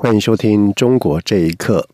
欢迎收听《中国这一刻》。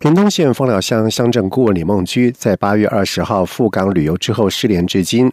屏东县丰寮乡乡镇顾问李梦居在八月二十号赴港旅游之后失联至今。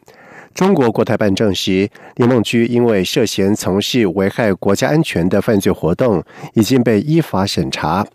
中国国台办证实，李梦居因为涉嫌从事危害国家安全的犯罪活动，已经被依法审查。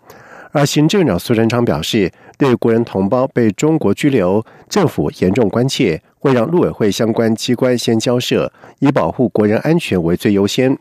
而行政长苏贞昌表示，对国人同胞被中国拘留，政府严重关切，会让陆委会相关机关先交涉，以保护国人安全为最优先。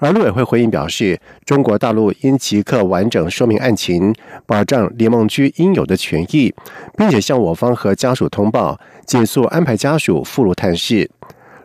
而陆委会回应表示，中国大陆应即刻完整说明案情，保障李梦居应有的权益，并且向我方和家属通报，尽速安排家属赴陆探视。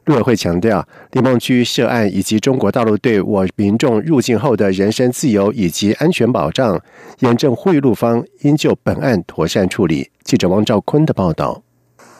陆委会强调，李梦居涉案以及中国大陆对我民众入境后的人身自由以及安全保障，严正呼吁陆方应就本案妥善处理。记者王兆坤的报道。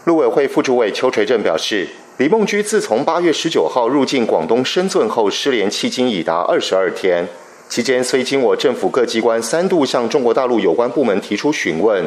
陆委会副主委邱垂正表示。李梦居自从八月十九号入境广东深圳后失联，迄今已达二十二天。期间虽经我政府各机关三度向中国大陆有关部门提出询问，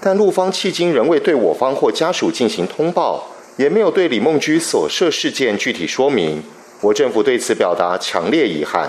但陆方迄今仍未对我方或家属进行通报，也没有对李梦居所涉事件具体说明。我政府对此表达强烈遗憾。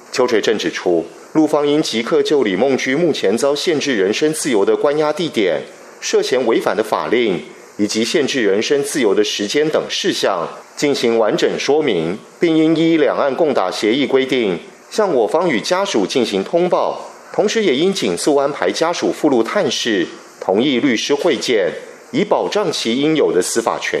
邱垂正指出，陆方应即刻就李梦居目前遭限制人身自由的关押地点、涉嫌违反的法令。以及限制人身自由的时间等事项进行完整说明，并应依两岸共打协议规定，向我方与家属进行通报，同时也应紧速安排家属赴陆探视，同意律师会见，以保障其应有的司法权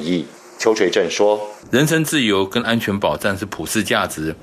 益。邱垂正说：“人身自由跟安全保障是普世价值，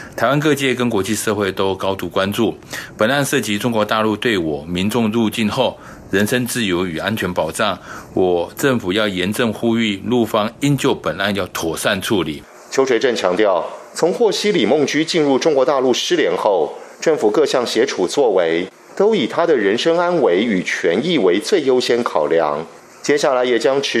台湾各界跟国际社会都高度关注。本案涉及中国大陆对我民众入境后。”人身自由与安全保障，我政府要严正呼吁陆方应就本案要妥善处理。邱垂正强调，从获悉李梦居进入中国大陆失联后，政府各项协处作为都以他的人身安危与权益为最优先考量。接下来也将持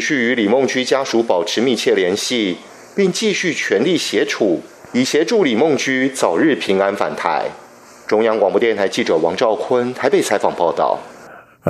续与李梦居家属保持密切联系，并继续全力协处，以协助李梦居早日平安返台。中央广播电台记者王兆坤台北采访报道。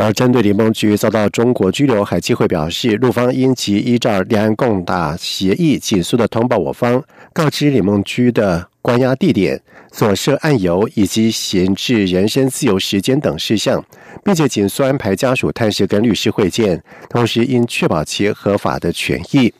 而针对李梦菊遭到中国拘留，海基会表示，陆方应即依照两岸共打协议，紧速的通报我方，告知李梦菊的关押地点、所涉案由以及闲置人身自由时间等事项，并且紧速安排家属探视跟律师会见，同时应确保其合法的权益。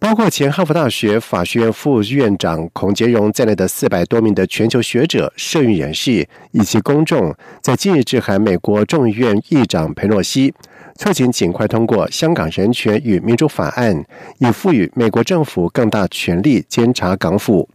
包括前哈佛大学法学院副院长孔杰荣在内的四百多名的全球学者、社运人士以及公众，在近日致函美国众议院议长佩洛西，促请尽快通过《香港人权与民主法案》，以赋予美国政府更大权力监察港府。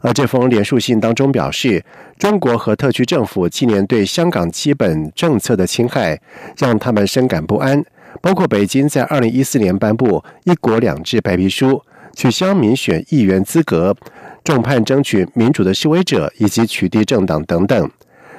而这封联署信当中表示，中国和特区政府今年对香港基本政策的侵害，让他们深感不安。包括北京在二零一四年颁布“一国两制”白皮书，取消民选议员资格，重判争取民主的示威者以及取缔政党等等。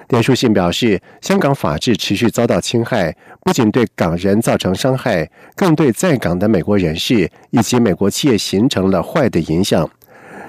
连书信表示，香港法治持续遭到侵害，不仅对港人造成伤害，更对在港的美国人士以及美国企业形成了坏的影响。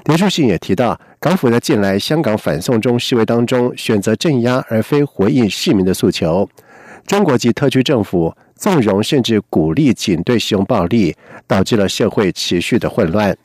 连书信也提到，港府在近来香港反送中示威当中，选择镇压而非回应市民的诉求。中国及特区政府。纵容甚至鼓励警队使用暴力，导致了社会持续的混乱。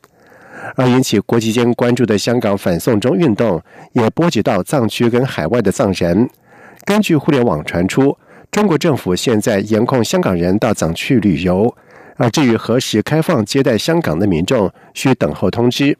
而引起国际间关注的香港反送中运动，也波及到藏区跟海外的藏人。根据互联网传出，中国政府现在严控香港人到藏区旅游，而至于何时开放接待香港的民众，需等候通知。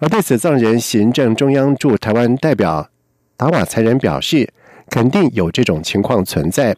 而对此，藏人行政中央驻台湾代表达瓦才人表示，肯定有这种情况存在。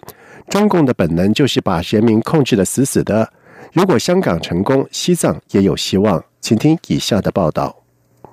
中共的本能就是把人民控制的死死的。如果香港成功，西藏也有希望。请听以下的报道。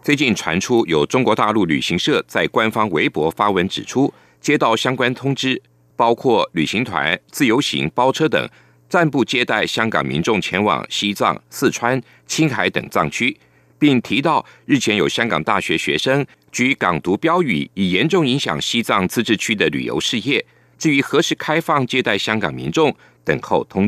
最近传出有中国大陆旅行社在官方微博发文指出，接到相关通知，包括旅行团、自由行、包车等，暂不接待香港民众前往西藏、四川、青海等藏区，并提到日前有香港大学学生举港独标语，以严重影响西藏自治区的旅游事业。至于何时开放接待香港民众，等候通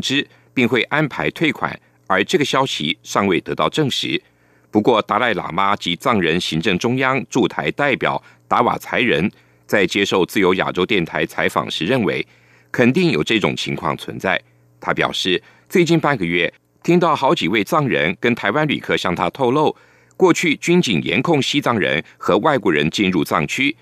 知，并会安排退款，而这个消息尚未得到证实。不过，达赖喇嘛及藏人行政中央驻台代表达瓦才仁在接受自由亚洲电台采访时认为，肯定有这种情况存在。他表示，最近半个月听到好几位藏人跟台湾旅客向他透露，过去军警严控西藏人和外国人进入藏区。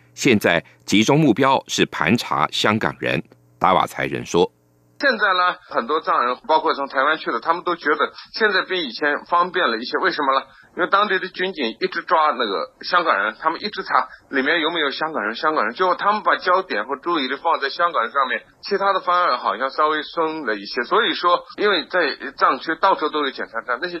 现在集中目标是盘查香港人，达瓦才人说：“现在呢，很多藏人，包括从台湾去的，他们都觉得现在比以前方便了一些。为什么呢？因为当地的军警一直抓那个香港人，他们一直查里面有没有香港人。香港人，最后他们把焦点和注意力放在香港人上面，其他的方案好像稍微松了一些。所以说，因为在藏区到处都有检查站，那些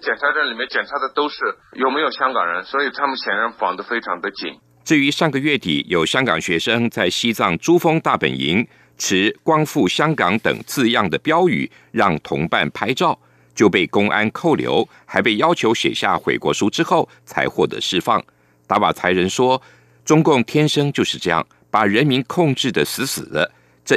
检查站里面检查的都是有没有香港人，所以他们显然防得非常的紧。”至于上个月底有香港学生在西藏珠峰大本营持“光复香港”等字样的标语，让同伴拍照，就被公安扣留，还被要求写下悔过书之后才获得释放。达瓦才人说：“中共天生就是这样，把人民控制的死死的，这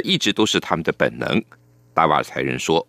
一直都是他们的本能。”达瓦才人说。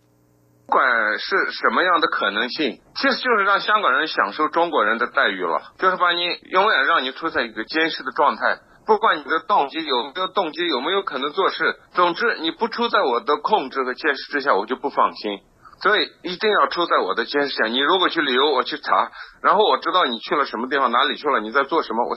不管是什么样的可能性，其实就是让香港人享受中国人的待遇了，就是把你永远让你处在一个监视的状态。不管你的动机有没有动机，有没有可能做事，总之你不出在我的控制和监视之下，我就不放心。所以一定要出在我的监视下。你如果去旅游，我去查，然后我知道你去了什么地方，哪里去了，你在做什么，我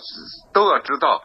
都要知道。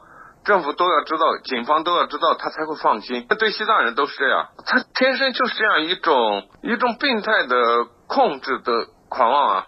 政府都要知道，警方都要知道，他才会放心。对西藏人都是这样，他天生就是这样一种一种病态的控制的狂妄啊！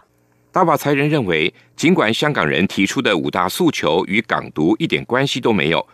大把才人认为，尽管香港人提出的五大诉求与港独一点关系都没有，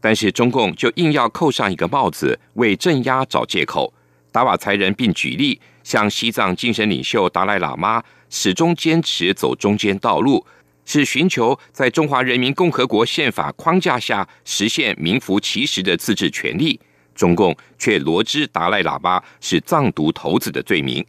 但是中共就硬要扣上一个帽子，为镇压找借口。达瓦才人并举例，像西藏精神领袖达赖喇嘛始终坚持走中间道路。是寻求在中华人民共和国宪法框架下实现名副其实的自治权利，中共却罗织达赖喇嘛是藏独头子的罪名。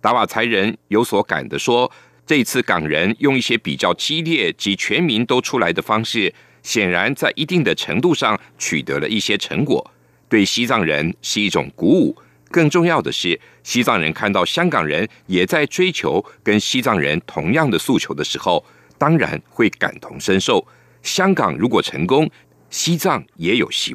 达瓦才人有所感的说：“这次港人用一些比较激烈及全民都出来的方式，显然在一定的程度上取得了一些成果，对西藏人是一种鼓舞。更重要的是，西藏人看到香港人也在追求跟西藏人同样的诉求的时候。”当然会感同身受。香港如果成功，西藏也有希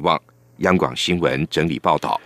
望。央广新闻整理报道：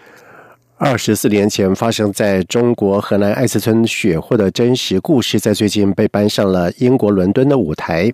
二十四年前发生在中国河南艾斯村血祸的真实故事，在最近被搬上了英国伦敦的舞台。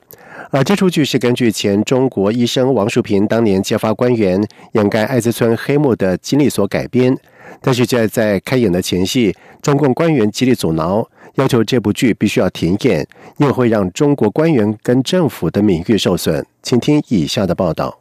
而这出剧是根据前中国医生王树平当年揭发官员掩盖艾滋村黑幕的经历所改编。但是，在在开演的前夕，中共官员极力阻挠。要求这部剧必须要停演，因为会让中国官员跟政府的名誉受损。请听以下的报道：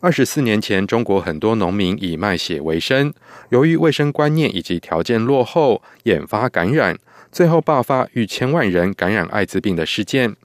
二十四年前，中国很多农民以卖血为生，由于卫生观念以及条件落后，引发感染，最后爆发逾千万人感染艾滋病的事件。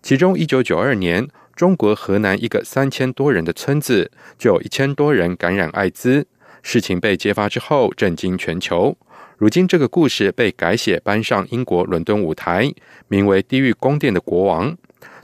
其中，一九九二年，中国河南一个三千多人的村子就有一千多人感染艾滋。事情被揭发之后，震惊全球。如今，这个故事被改写，搬上英国伦敦舞台，名为《地狱宫殿的国王》。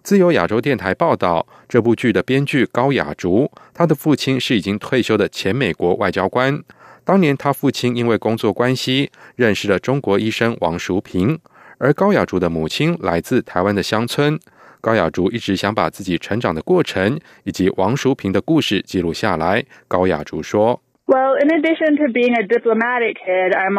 自由亚洲电台报道，这部剧的编剧高雅竹，他的父亲是已经退休的前美国外交官。当年，他父亲因为工作关系认识了中国医生王淑平，而高雅竹的母亲来自台湾的乡村。高雅竹一直想把自己成长的过程以及王淑平的故事记录下来。高雅竹说。Well, in addition to being a diplomatic kid, I'm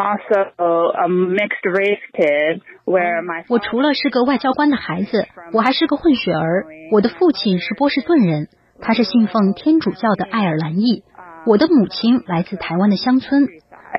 also a mixed race kid, where my 我除了是个外交官的孩子，我还是个混血儿。我的父亲是波士顿人，他是信奉天主教的爱尔兰裔。我的母亲来自台湾的乡村。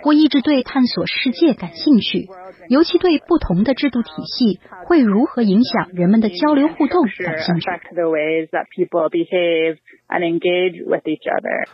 我一直对探索世界感兴趣，尤其对不同的制度体系会如何影响人们的交流互动感兴趣。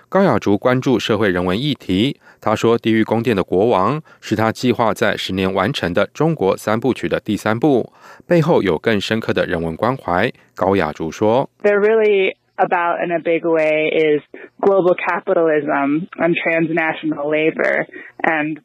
高雅竹关注社会人文议题。他说，《地狱宫殿的国王》是他计划在十年完成的中国三部曲的第三部，背后有更深刻的人文关怀。高雅竹说。About in a big way is global capitalism and transnational labor and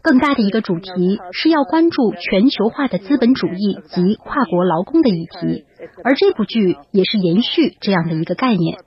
更大的一个主题是要关注全球化的资本主义及跨国劳工的议题，而这部剧也是延续这样的一个概念，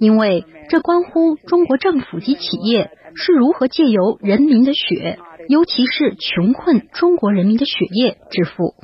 因为这关乎中国政府及企业是如何借由人民的血，尤其是穷困中国人民的血液致富。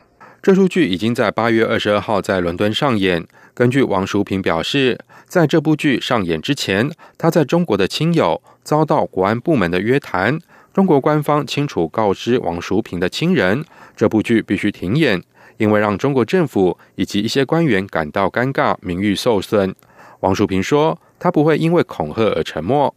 这出剧已经在八月二十二号在伦敦上演。根据王淑平表示，在这部剧上演之前，他在中国的亲友遭到国安部门的约谈。中国官方清楚告知王淑平的亲人，这部剧必须停演，因为让中国政府以及一些官员感到尴尬，名誉受损。王淑平说，他不会因为恐吓而沉默。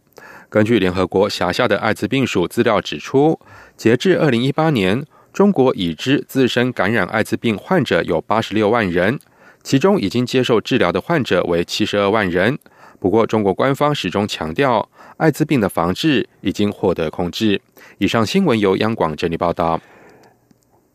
根据联合国辖下的艾滋病署资料指出，截至二零一八年，中国已知自身感染艾滋病患者有八十六万人，其中已经接受治疗的患者为七十二万人。不过，中国官方始终强调，艾滋病的防治已经获得控制。以上新闻由央广整理报道。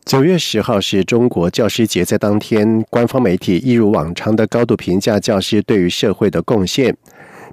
九月十号是中国教师节，在当天，官方媒体一如往常的高度评价教师对于社会的贡献，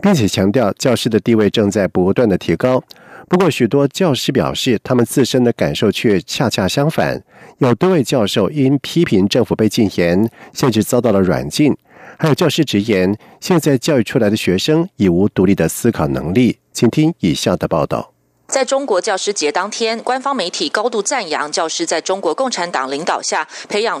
并且强调教师的地位正在不断的提高。不过，许多教师表示，他们自身的感受却恰恰相反。有多位教授因批评政府被禁言，甚至遭到了软禁。还有教师直言，现在教育出来的学生已无独立的思考能力。请听以下的报道。在中国教师节当天，官方媒体高度赞扬教师在中国共产党领导下培养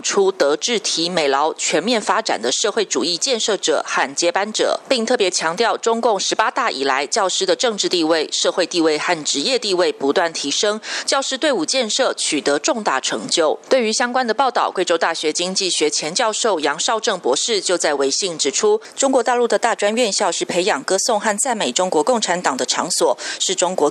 出德智体美劳全面发展的社会主义建设者和接班者，并特别强调中共十八大以来教师的政治地位、社会地位和职业地位不断提升，教师队伍建设取得重大成就。对于相关的报道，贵州大学经济学前教授杨绍正博士就在微信指出，中国大陆的大专院校是培养、歌颂和赞美中国共产党的场所，是中国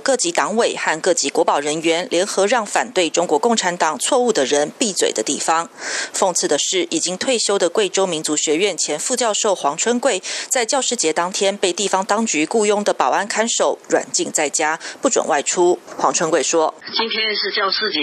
各级党。党委和各级国保人员联合让反对中国共产党错误的人闭嘴的地方。讽刺的是，已经退休的贵州民族学院前副教授黄春贵，在教师节当天被地方当局雇佣的保安看守软禁在家，不准外出。黄春贵说：“今天是教师节，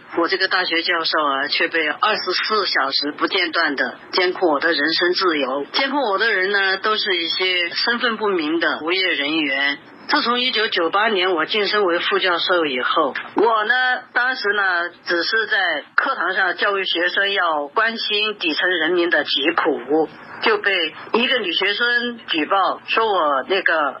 我这个大学教授啊，却被二十四小时不间断的监控我的人身自由。监控我的人呢，都是一些身份不明的无业人员。”自从一九九八年我晋升为副教授以后，我呢当时呢只是在课堂上教育学生要关心底层人民的疾苦，就被一个女学生举报说我那个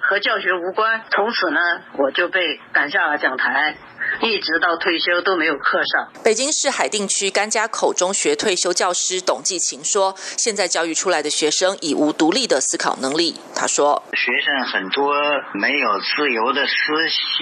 和教学无关，从此呢我就被赶下了讲台。一直到退休都没有课上。北京市海淀区甘家口中学退休教师董继勤说：“现在教育出来的学生已无独立的思考能力。”他说：“学生很多没有自由的思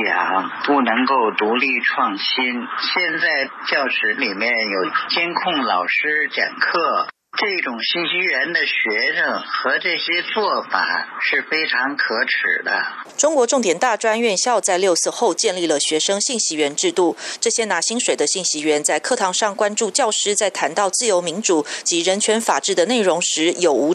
想，不能够独立创新。现在教室里面有监控老师讲课。”这种信息源的学生和这些做法是非常可耻的。中国重点大专院校在六四后建立了学生信息源制度，这些拿薪水的信息源在课堂上关注教师在谈到自由民主及人权法治的内容时有无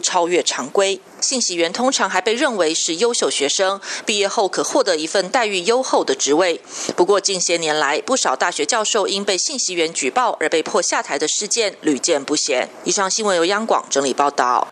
超越常规。信息员通常还被认为是优秀学生，毕业后可获得一份待遇优厚的职位。不过近些年来，不少大学教授因被信息员举报而被迫下台的事件屡见不鲜。以上新闻由央广整理报道。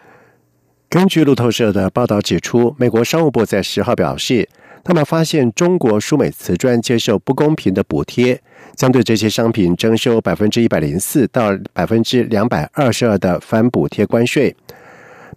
根据路透社的报道指出，美国商务部在十号表示，他们发现中国输美瓷砖接受不公平的补贴，将对这些商品征收百分之一百零四到百分之两百二十二的反补贴关税。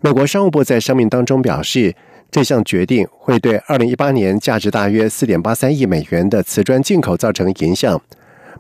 美国商务部在声明当中表示，这项决定会对二零一八年价值大约四点八三亿美元的瓷砖进口造成影响。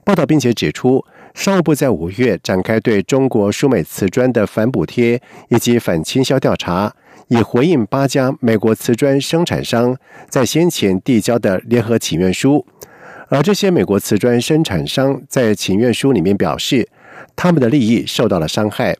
报道并且指出，商务部在五月展开对中国输美瓷砖的反补贴以及反倾销调查，以回应八家美国瓷砖生产商在先前递交的联合请愿书。而这些美国瓷砖生产商在请愿书里面表示，他们的利益受到了伤害。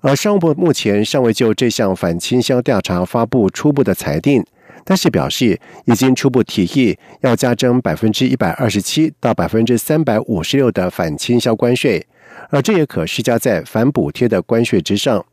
而商务部目前尚未就这项反倾销调查发布初步的裁定，但是表示已经初步提议要加征百分之一百二十七到百分之三百五十六的反倾销关税，而这也可施加在反补贴的关税之上。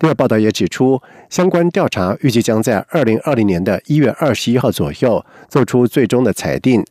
另外，报道也指出，相关调查预计将在二零二零年的一月二十一号左右做出最终的裁定。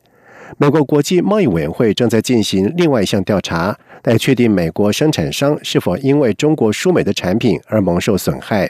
美国国际贸易委员会正在进行另外一项调查，来确定美国生产商是否因为中国输美的产品而蒙受损害。